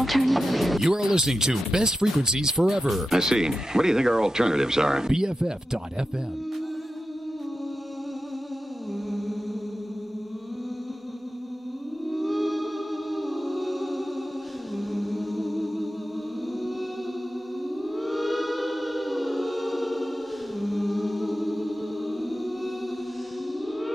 alternative. You are listening to Best Frequencies Forever. I see. What do you think our alternatives are? BFF.FM.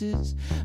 Masochistic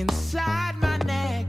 inside my neck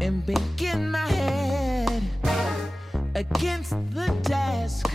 and banging my head against the desk.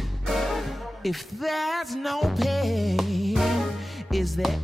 If there's no pain, is there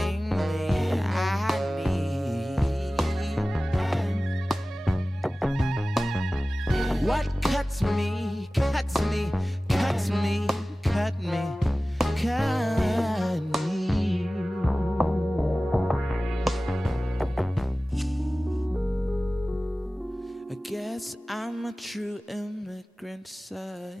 I'm a true immigrant son.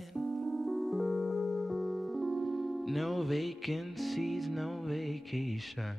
No vacancies, no vacations.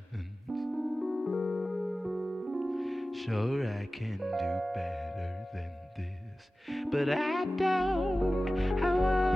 Sure, I can do better than this, but I don't. I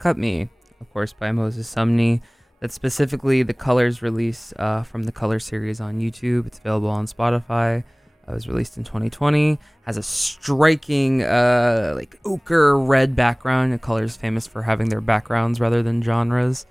Cut Me, of course, by Moses Sumney. That's specifically the Colors release uh, from the Color series on YouTube. It's available on Spotify. It was released in 2020. Has a striking, uh, like ochre red background. The Colors famous for having their backgrounds rather than genres.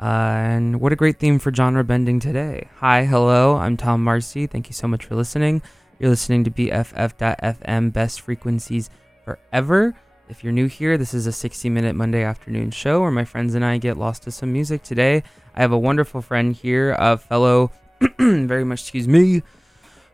Uh, and what a great theme for genre bending today. Hi, hello, I'm Tom Marcy. Thank you so much for listening. You're listening to BFF.FM, best frequencies forever. If you're new here, this is a 60 minute Monday afternoon show where my friends and I get lost to some music. Today, I have a wonderful friend here, a fellow, very much, excuse me,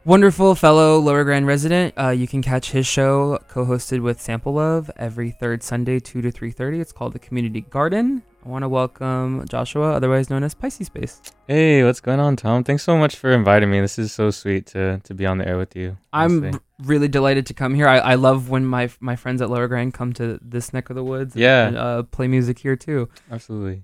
wonderful fellow Lower Grand resident. Uh, you can catch his show co-hosted with Sample Love every third Sunday, 2 to 3.30. It's called The Community Garden. I want to welcome Joshua, otherwise known as Piscespace. Hey, what's going on, Tom? Thanks so much for inviting me. This is so sweet to to be on the air with you. I'm really delighted to come here. I, I love when my my friends at Lower Grand come to this neck of the woods. Yeah. and uh, play music here too. absolutely.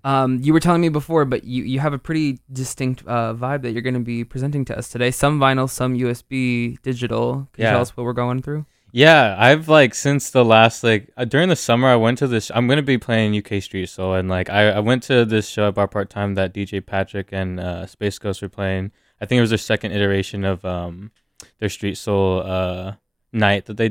Um, you were telling me before, but you, you have a pretty distinct uh, vibe that you're going to be presenting to us today. Some vinyl, some USB digital. Can you tell us what we're going through? Yeah, I've like since the last like uh, during the summer I went to this. I'm gonna be playing UK Street Soul, and like I, I went to this show at Bar Part Time that DJ Patrick and uh, Space Ghost were playing. I think it was their second iteration of um their Street Soul uh night that they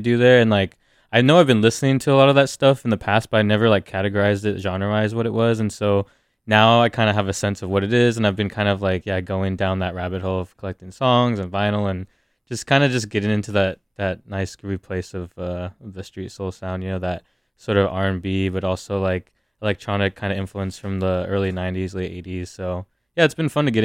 do there, and like I know I've been listening to a lot of that stuff in the past, but I never like categorized it genre wise what it was, and so now I kind of have a sense of what it is, and I've been kind of like yeah going down that rabbit hole of collecting songs and vinyl and just kind of just getting into that that nice groovy place of uh the street soul sound you know that sort of r&b but also like electronic kind of influence from the early 90s late 80s so yeah it's been fun to get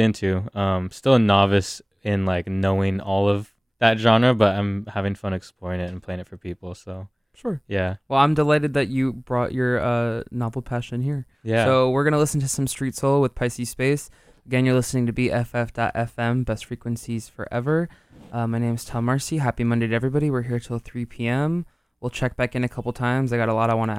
into um still a novice in like knowing all of that genre but i'm having fun exploring it and playing it for people so Sure. yeah Well, I'm delighted that you brought your uh, novel passion here. yeah So we're gonna listen to some Street Soul with Piscespace. Again, you're listening to BFF.FM, best frequencies forever. Uh, my is Tom Marcy. Happy Monday to everybody. We're here till 3 p.m. We'll check back in a couple times. I got a lot I want to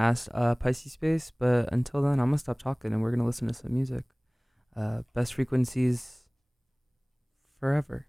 ask uh, Piscespace, but until then, I'm gonna stop talking and we're gonna listen to some music. Uh, best frequencies forever.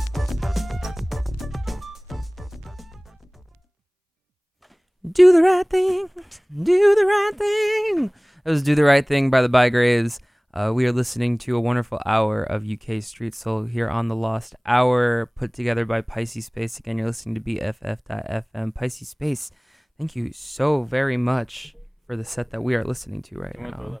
Was "Do the Right Thing" by the Bygraves. Uh, we are listening to a wonderful hour of UK Street Soul here on the Lost Hour, put together by Piscespace. Again, you're listening to BFF.FM. Piscespace, thank you so very much for the set that we are listening to right now.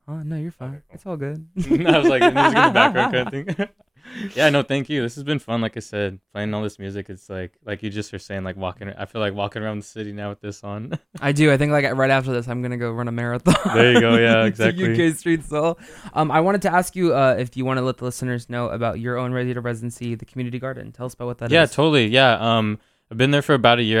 Oh no, you're fine. It's all good. I was like, music in the background kind of thing. yeah, no, thank you. This has been fun. Like I said, playing all this music. It's like, like you just were saying, like walking. I feel like walking around the city now with this on. I do. I think like right after this, I'm gonna go run a marathon. There you go. Yeah, exactly. UK Street Soul. Um, I wanted to ask you uh, if you want to let the listeners know about your own radio residency, the Community Garden. Tell us about what that is. yeah, totally. Yeah. Um, I've been there for about a year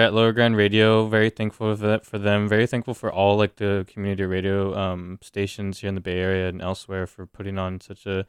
at Lower Grand Radio. Very thankful for that for them. Very thankful for all like the community radio um stations here in the Bay Area and elsewhere for putting on such a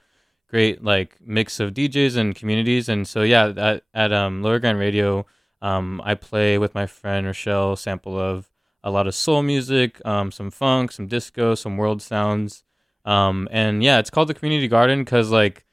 great like mix of DJs and communities. And so yeah, at at um Lower Grand Radio, um I play with my friend Rochelle sample of a lot of soul music, um some funk, some disco, some world sounds. Um and yeah, it's called the Community Garden cuz like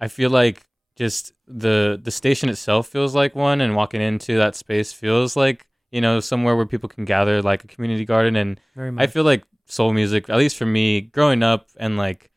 I feel like just the the station itself feels like one and walking into that space feels like, you know, somewhere where people can gather like a community garden and very much. I feel like soul music, at least for me, growing up and like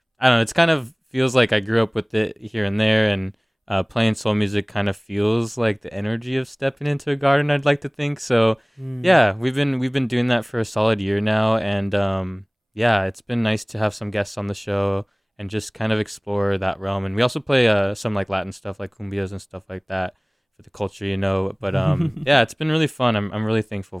I don't know, it's kind of feels like I grew up with it here and there and uh, playing soul music kind of feels like the energy of stepping into a garden. I'd like to think so. Mm. Yeah, we've been we've been doing that for a solid year now, and um, yeah, it's been nice to have some guests on the show and just kind of explore that realm. And we also play uh, some like Latin stuff, like cumbias and stuff like that for the culture, you know. But um, yeah, it's been really fun. I'm I'm really thankful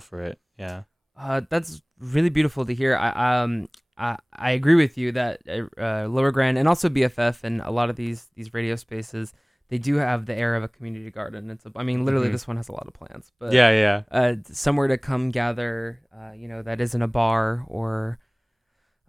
for it. Yeah. Uh, that's really beautiful to hear. I um I, I agree with you that uh, Lower Grand and also BFF and a lot of these these radio spaces they do have the air of a community garden. It's a, I mean literally Mhm. this one has a lot of plants, but yeah, yeah, uh, somewhere to come gather. Uh, you know that isn't a bar or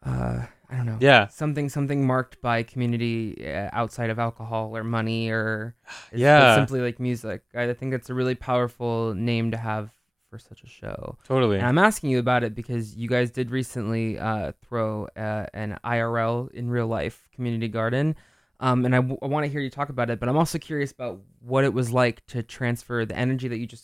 uh, I don't know. yeah. Something something marked by community uh, outside of alcohol or money or Yeah. simply like music. I think it's a really powerful name to have for such a show. Totally. And I'm asking you about it because you guys did recently uh, throw uh, an IRL in real life community garden. Um, and I, w- I want to hear you talk about it, but I'm also curious about what it was like to transfer the energy that you just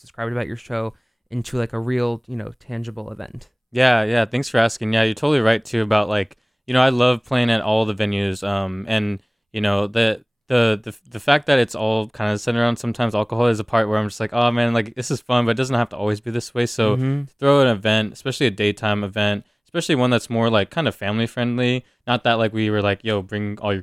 described about your show into like a real, you know, tangible event. Yeah, yeah. Thanks for asking. Yeah, you're totally right too about like you know I love playing at all the venues. Um, and you know the the the the fact that it's all kind of centered around sometimes alcohol is a part where I'm just like, oh man, like this is fun, but it doesn't have to always be this way. So Mhm. throw an event, especially a daytime event, especially one that's more like kind of family friendly. Not that like we were like, yo, bring all your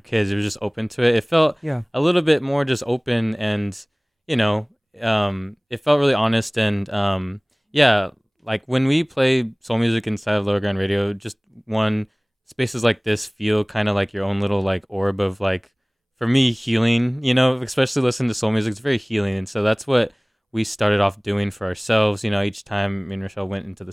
kids. It was just open to it. It felt yeah, a little bit more just open and you know um it felt really honest and um yeah like when we play soul music inside of Lower Grand radio just one spaces like this feel kind of like your own little like orb of like for me healing you know especially listening to soul music it's very healing. And so that's what we started off doing for ourselves. You know each time me and rochelle went into the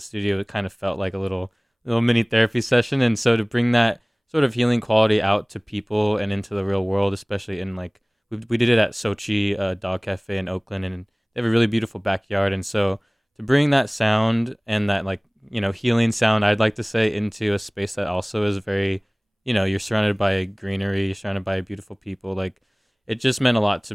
studio it kind of felt like a little little mini therapy session. And so to bring that sort of healing quality out to people and into the real world especially in like we, we did it at Sochi uh, Dog Cafe in Oakland, and they have a really beautiful backyard. And so to bring that sound and that like you know healing sound, I'd like to say into a space that also is very, you know, you're surrounded by greenery, you're surrounded by beautiful people. Like it just meant a lot to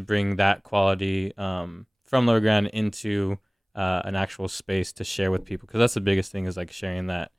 bring that quality um, from Lower Grand into uh, an actual space to share with people because that's the biggest thing is like sharing that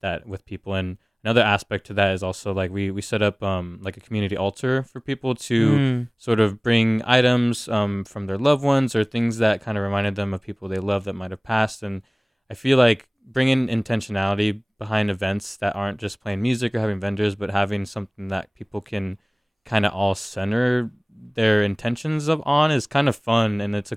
that with people and another aspect to that is also like we we set up um like a community altar for people to Mm. sort of bring items um, from their loved ones or things that kind of reminded them of people they love that might have passed. And I feel like bringing intentionality behind events that aren't just playing music or having vendors, but having something that people can kind of all center their intentions of on is kind of fun, and it's a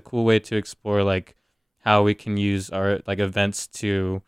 cool way to explore like how we can use our like events to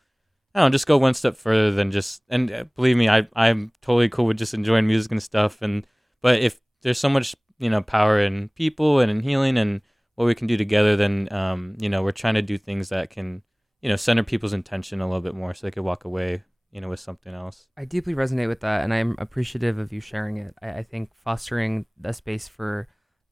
I don't know, just go one step further than just. And uh, believe me, I I'm totally cool with just enjoying music and stuff. And but if there's so much you know power in people and in healing and what we can do together, then um you know we're trying to do things that can you know center people's intention a little bit more, so they could walk away you know with something else. I deeply resonate with that, and I'm appreciative of you sharing it. I, I think fostering a space for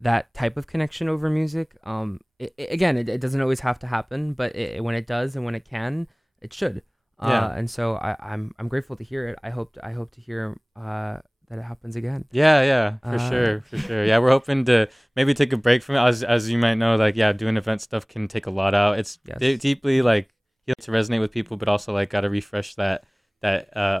that type of connection over music. Um, it, it- again, it, it doesn't always have to happen, but it, when it does and when it can, it should. Uh, Yeah. And so I, I'm I'm grateful to hear it. I hope I hope to hear uh, that it happens again. Yeah, yeah, for Uh, sure, for sure. Yeah, we're hoping to maybe take a break from it. As as you might know, like yeah, doing event stuff can take a lot out. It's Yes. de- deeply like he likes to resonate with people, but also like got to refresh that that uh,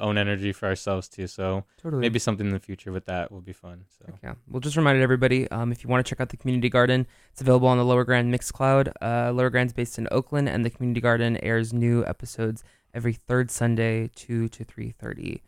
own energy for ourselves too. So Totally. maybe something in the future with that will be fun. So Yeah. Well, just remind everybody um, if you want to check out the Community Garden, it's available on the Lower Grand Mixcloud. Uh, Lower Grand's based in Oakland, and the Community Garden airs new episodes every third Sunday, two to three thirty.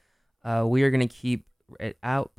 Uh, we are gonna keep it out.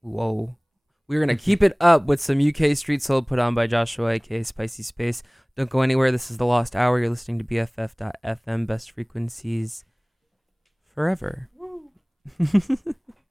Whoa. We're gonna keep it up with some UK street soul put on by Joshua, aka Piscespace. Don't go anywhere. This is the Lost Hour. You're listening to BFF.FM, best frequencies forever.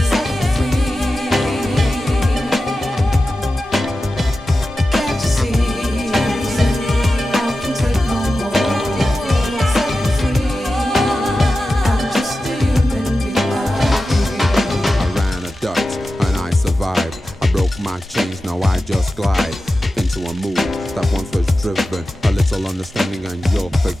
understanding and you're forgiven.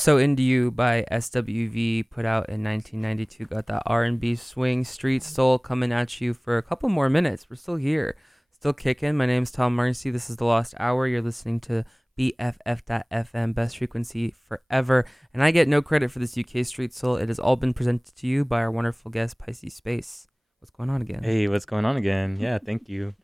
So into you by SWV put out in 1992 got that R&B swing street soul coming at you for a couple more minutes. We're still here. Still kicking. My name's Tom Marcy. This is The Lost Hour. You're listening to BFF.FM, best frequency forever. And I get no credit for this UK Street Soul. It has all been presented to you by our wonderful guest, Piscespace. What's going on again? Hey, what's going on again? Yeah, thank you.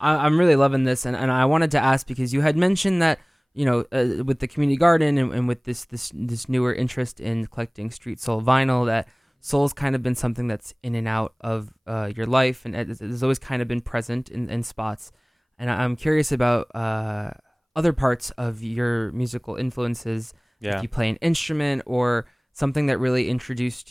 I, I'm really loving this, and, and I wanted to ask because you had mentioned that you know uh, with the community garden and, and with this this this newer interest in collecting street soul vinyl that soul's kind of been something that's in and out of uh, your life and it- it's always kind of been present in, in spots. And I'm curious about uh, other parts of your musical influences. Yeah. If you play an instrument or something that really introduced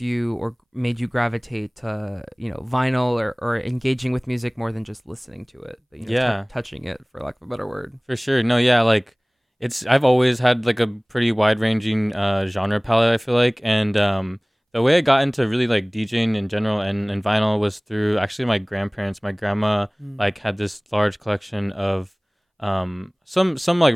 you or made you gravitate to you know vinyl or, or engaging with music more than just listening to it, but you know, Yeah. touching it for lack of a better word. For sure. No, yeah, like it's I've always had like a pretty wide ranging uh genre palette, I feel like. And um the way I got into really like DJing in general and, and vinyl was through actually my grandparents. My grandma Mm. like had this large collection of um some some like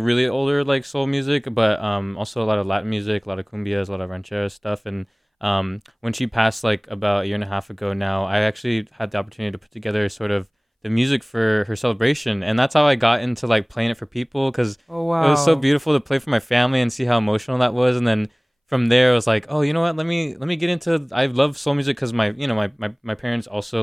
really older like soul music, but um also a lot of Latin music, a lot of cumbias, a lot of ranchera stuff and um when she passed like about a year and a half ago now, I actually had the opportunity to put together sort of the music for her celebration and that's how I got into like playing it for people cuz Oh it was so beautiful to play for my family and see how emotional that was and then from there I was like oh you know what let me let me get into I love soul music cuz my you know my, my my parents also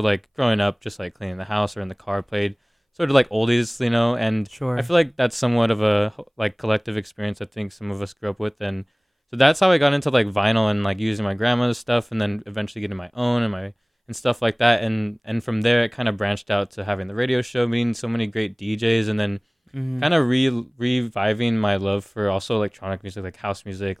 like growing up just like cleaning the house or in the car played sort of like oldies you know and Sure. I feel like that's somewhat of a like collective experience I think some of us grew up with and so that's how I got into like vinyl and like using my grandma's stuff and then eventually getting my own and my and stuff like that. And and from there it kind of branched out to having the radio show meeting so many great DJs and then Mhm. kind of re reviving my love for also electronic music like house music.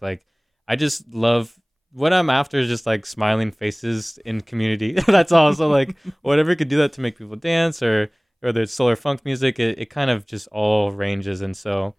Like I just love what I'm after is just like smiling faces in community. That's also like whatever could do that to make people dance or whether it's solar funk music it, it kind of just all ranges. And so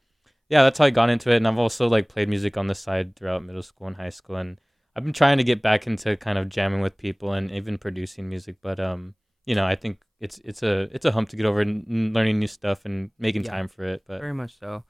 yeah that's how I got into it. And I've also like played music on the side throughout middle school and high school. And I've been trying to get back into kind of jamming with people and even producing music but um you know I think it's it's a it's a hump to get over and learning new stuff and making Yeah. time for it but Very much so.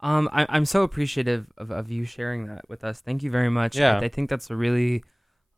Um, I, I'm so appreciative of, of you sharing that with us. Thank you very much. Yeah. I, I think that's a really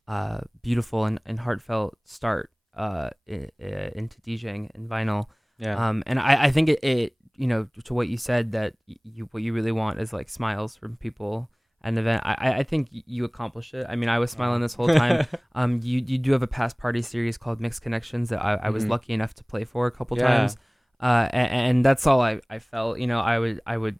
uh, beautiful and, and heartfelt start uh, i- i- into DJing and vinyl. yeah Um, and I, I think it, it, you know, to what you said that you what you really want is like smiles from people an event. I, I- think you accomplished it. I mean, I was smiling this whole time. um, you you do have a past party series called Mixed Connections that I, I was Mhm. lucky enough to play for a couple Yeah. times. Uh, and, and that's all I, I felt. You know, I would I would.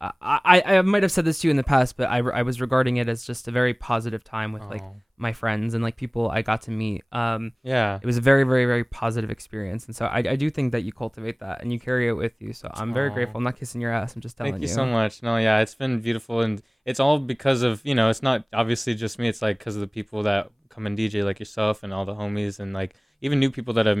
I, I, I might have said this to you in the past, but I, I was regarding it as just a very positive time with like Oh. my friends and like people I got to meet. Um, yeah it was a very very very positive experience and so i, I do think that you cultivate that and you carry it with you so i'm very grateful i'm not kissing your ass i'm just telling you. Thank you so much. No, yeah, it's been beautiful, and it's all because of you know, it's not obviously just me. It's like because of the people that come and DJ, like yourself and all the homies, and like even new people that I'm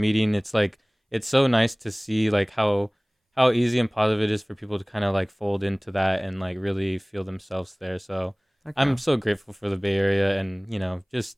meeting. It's like it's so nice to see like how how easy and positive it is for people to kind of like fold into that and like really feel themselves there. So I'm so grateful for the Bay Area and you know just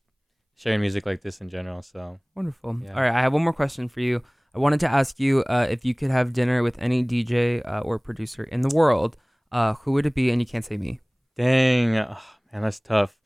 sharing music like this in general. So wonderful Yeah. all right i have one more question for you i wanted to ask you uh, if you could have dinner with any dj uh, or producer in the world uh, who would it be and you can't say me dang, oh, man, that's tough.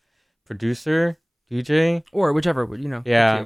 Producer, DJ. or whichever you know Yeah.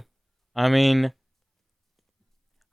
I mean,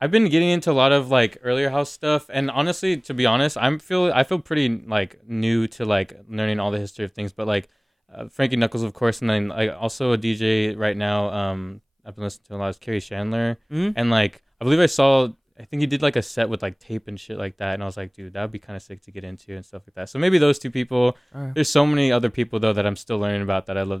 I've been getting into a lot of like earlier house stuff, and honestly, to be honest, I'm feel I feel pretty like new to like learning all the history of things. But like uh, Frankie Knuckles, of course, and then like also a DJ right now. Um, I've been listening to a lot of Kerri Chandler, Mhm. and like I believe I saw. I think he did like a set with like tape and shit like that, and I was like, dude, that would be kind of sick to get into and stuff like that. So maybe those two people. Right. There's so many other people though that I'm still learning about that I'd love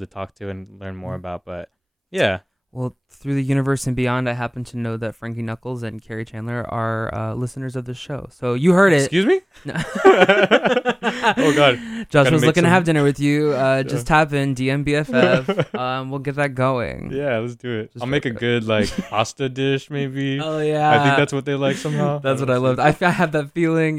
to talk to and learn more about. But yeah, Well, through the universe and beyond, I happen to know that Frankie Knuckles and Kerri Chandler are uh, listeners of the show. So you heard it. excuse me. No. oh God. Josh Gotta was looking to have dinner with you. Uh, Just tap in DMBFF. um, we'll get that going. Yeah, let's do it. Just I'll make a good like pasta dish, maybe. Oh yeah. I think that's what they like somehow. That's what I loved. I, f- I have that feeling.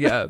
Yeah.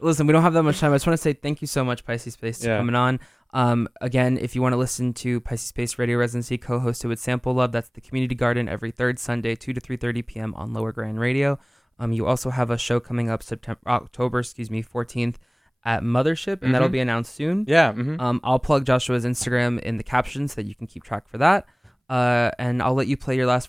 Listen, we don't have that much time. I just want to say thank you so much, Piscespace, for Yeah. coming on. Um, again, if you want to listen to Piscespace Radio Residency, co-hosted with Sample Love, that's the Community Garden every third Sunday, two to three thirty p.m. on Lower Grand Radio. Um, you also have a show coming up September, October, excuse me, fourteenth at Mothership, and that'll Mhm. be announced soon. Yeah. mhm. Um, I'll plug Joshua's Instagram in the caption so that you can keep track for that. Uh, and I'll let you play your last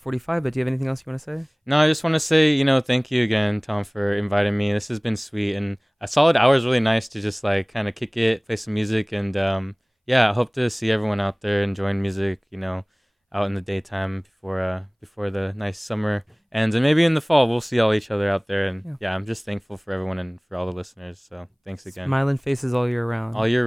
45. But do you have anything else you want to say? No, I just want to say, you know, thank you again, Tom, for inviting me. This has been sweet, and a solid hour is really nice to just like kind of kick it, play some music, and um, yeah, I hope to see everyone out there enjoying music. You know, out in the daytime before uh before the nice summer ends, and maybe in the fall we'll see all each other out there. And Yeah. yeah, I'm just thankful for everyone and for all the listeners. So thanks again. Smiling faces all year round. all year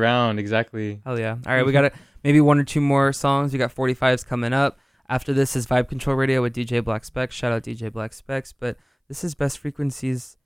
round, exactly. Hell yeah. All right, we got it. Maybe one or two more songs. We got 45s coming up. After this is Vibe Control Radio with DJ Black Specs. Shout out DJ Black Specs. But this is Best Frequencies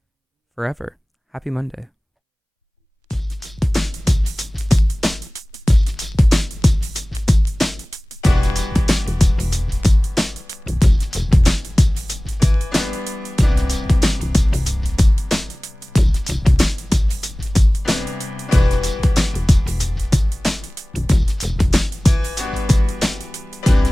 Forever. Happy Monday.